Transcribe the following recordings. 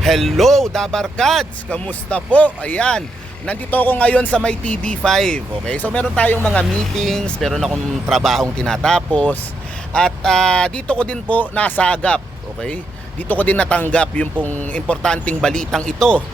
Hello, Dabarkads! Kamusta po? Ayan, nandito ako ngayon sa may TV5. Okay, so meron tayong mga meetings, meron akong trabahong tinatapos. At ah, dito ko din po nasagap, okay? Dito ko din natanggap yung pong importanteng balitang ito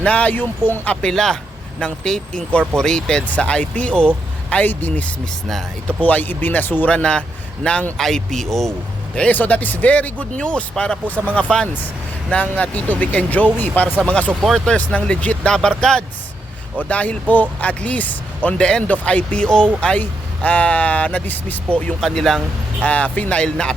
na yung pong apela ng Tape Incorporated sa IPO ay dinismiss na. Ito po ay ibinasura na ng IPO. Okay, so that is very good news para po sa mga fans ng uh, Tito Vic and Joey, para sa mga supporters ng legit Dabarkads. O dahil po at least on the end of IPO ay ah, na-dismiss po yung kanilang ah, final na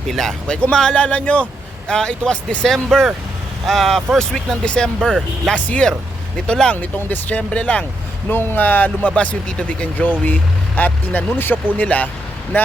apela. Okay, kung maalala nyo, ah, it was December, ah, first week ng December last year. Nito lang, nitong Disyembre lang, nung ah, lumabas yung Tito Vic and Joey at inanunsyo po nila na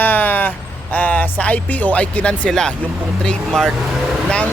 ah, sa IPO ay kinansela yung pong trademark ng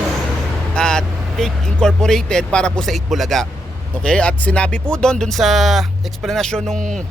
Tape Incorporated para po sa Itbulaga. Okay? At sinabi po doon doon sa explanation nung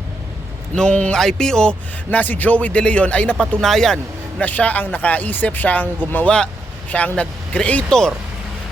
nung IPO na si Joey De Leon ay napatunayan na siya ang nakaisip, siya ang gumawa, siya ang nag-creator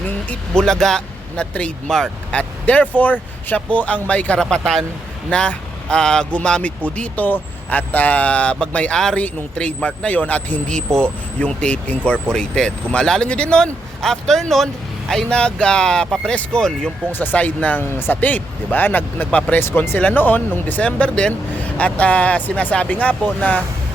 ng Itbulaga na trademark. At therefore, siya po ang may karapatan na ah, gumamit po dito at ah, magmay-ari nung trademark na yon at hindi po yung Tape Incorporated. Kung maalala nyo din noon, after noon, ay nagpa-presscon yung pong sa side ng sa tape, 'di ba? Nag nagpa-presscon sila noon nung December din at ah, sinasabi nga po na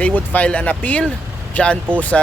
they would file an appeal diyan po sa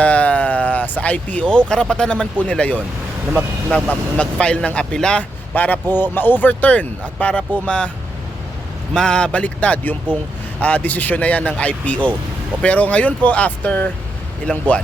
sa IPO. Karapatan naman po nila 'yon na mag, na, mag-file ng apela para po ma-overturn at para po ma mabaliktad yung pong ah, desisyon na yan ng IPO. O, pero ngayon po after ilang buwan?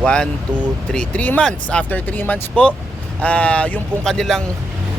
1, 2, 3. 3 months. After 3 months po, ah, yung pong kanilang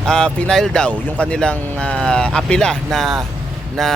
ah, final daw, yung kanilang ah, apela na na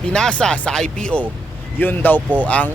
pinasa sa IPO, yun daw po ang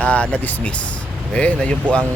ah, na-dismiss. Okay? Na yun po ang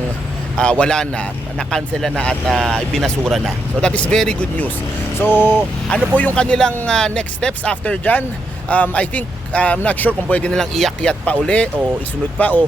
ah, wala na, na-cancel na at ah, ibinasura na. So that is very good news. So ano po yung kanilang ah, next steps after dyan? Um, I think, ah, I'm not sure kung pwede nilang iyakyat pa uli o isunod pa o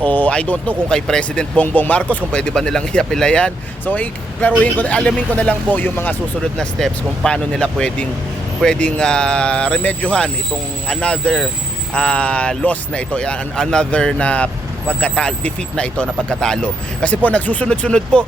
o I don't know kung kay President Bongbong Marcos kung pwede ba nilang iapila yan. So iklaruhin ko, alamin ko na lang po yung mga susunod na steps kung paano nila pwedeng pwedeng ah, remedyohan itong another ah, loss na ito, an- another na pagkatalo, defeat na ito na pagkatalo. Kasi po nagsusunod-sunod po.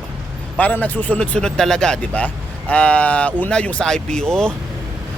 Parang nagsusunod-sunod talaga, di ba? Ah, una yung sa IPO,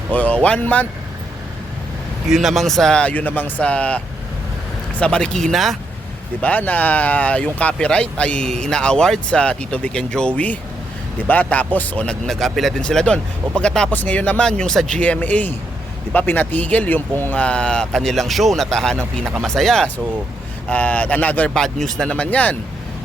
o one month yun namang sa yun namang sa sa Marikina, 'di ba? Na yung copyright ay ina-award sa Tito Vic and Joey, 'di ba? Tapos o nag nag-apela din sila doon. O pagkatapos ngayon naman yung sa GMA, 'di ba? Pinatigil yung pong ah, kanilang show na tahanang pinakamasaya. So ah, another bad news na naman 'yan.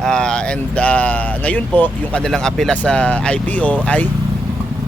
Ah, and ah, ngayon po yung kanilang apela sa IPO ay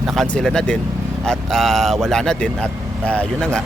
nakansela na din at ah, wala na din at ah, yun na nga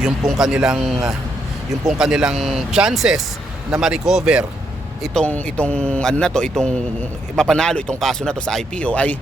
yung pong kanilang yung pong kanilang chances na ma-recover itong itong ano na to itong mapanalo itong kaso na to sa IPO ay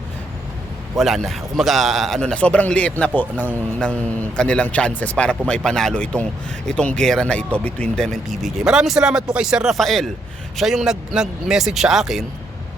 wala na. Kumaga ano na sobrang liit na po ng ng kanilang chances para po maipanalo itong itong gera na ito between them and TVJ. Maraming salamat po kay Sir Rafael. Siya yung nag nag-message sa akin.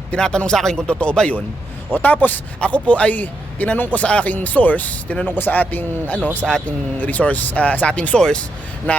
Tinatanong sa akin kung totoo ba 'yon. O tapos ako po ay tinanong ko sa aking source, tinanong ko sa ating ano, sa ating resource ah, sa ating source na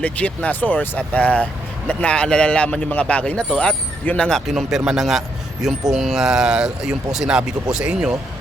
legit na source at ah, na, nalalaman yung mga bagay na to at yun na nga kinumpirma na nga yung pong ah, yung pong sinabi ko po sa inyo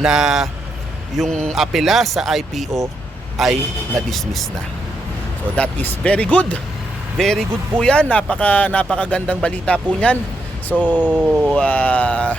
na yung apela sa IPO ay na-dismiss na. So that is very good. Very good po 'yan. Napaka napakagandang balita po niyan. So ah,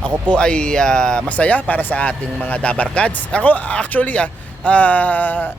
ako po ay ah, masaya para sa ating mga Dabarkads. Ako actually ah, ah,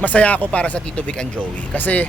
masaya ako para sa Tito Vic and Joey kasi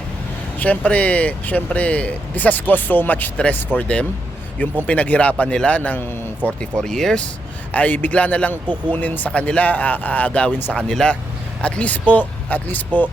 syempre syempre this has caused so much stress for them yung pong pinaghirapan nila ng 44 years ay bigla na lang kukunin sa kanila aagawin sa kanila. At least po at least po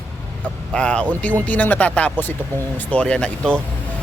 ah, unti-unti nang natatapos ito pong storya na ito.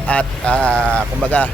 At ah, kumbaga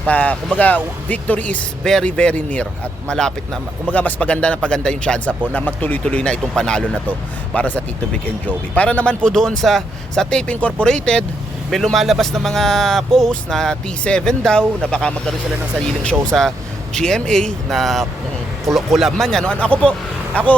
pa kumbaga victory is very very near. At malapit na kumbaga mas maganda na paganda yung chance po na magtuloy-tuloy na itong panalo na to para sa Tito Vic and Joey. Para naman po doon sa sa Tape Incorporated, may lumalabas na mga post na T7 daw na baka magkaroon sila ng sariling show sa GMA na kung kul- collab man yan. No? Ako po, ako,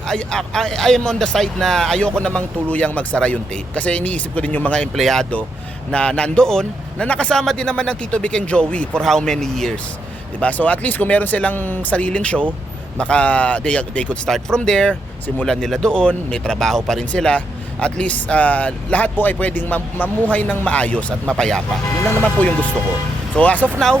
I, I, I am on the side na ayoko namang tuluyang magsara yung tape kasi iniisip ko din yung mga empleyado na nandoon na nakasama din naman ng Tito Vic and Joey for how many years. 'Di ba? So at least kung meron silang sariling show, maka they, they could start from there, simulan nila doon, may trabaho pa rin sila. At least ah, lahat po ay pwedeng mam- mamuhay ng maayos at mapayapa. Yun lang naman po yung gusto ko. So as of now,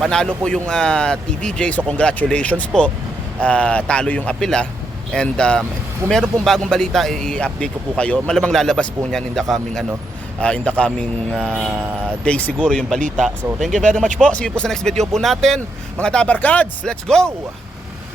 panalo po yung ah, TVJ so congratulations po. Ah, talo yung apila. And um, kung meron pong bagong balita, i-update ko po kayo. Malamang lalabas po niyan in the coming ano, ah, in the coming ah, day siguro yung balita. So thank you very much po. See you po sa next video po natin. Mga Tabarkads, let's go!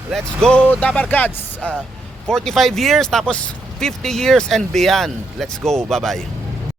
Let's go Tabarkads! Ah, 45 years tapos 50 years and beyond. Let's go. Bye-bye.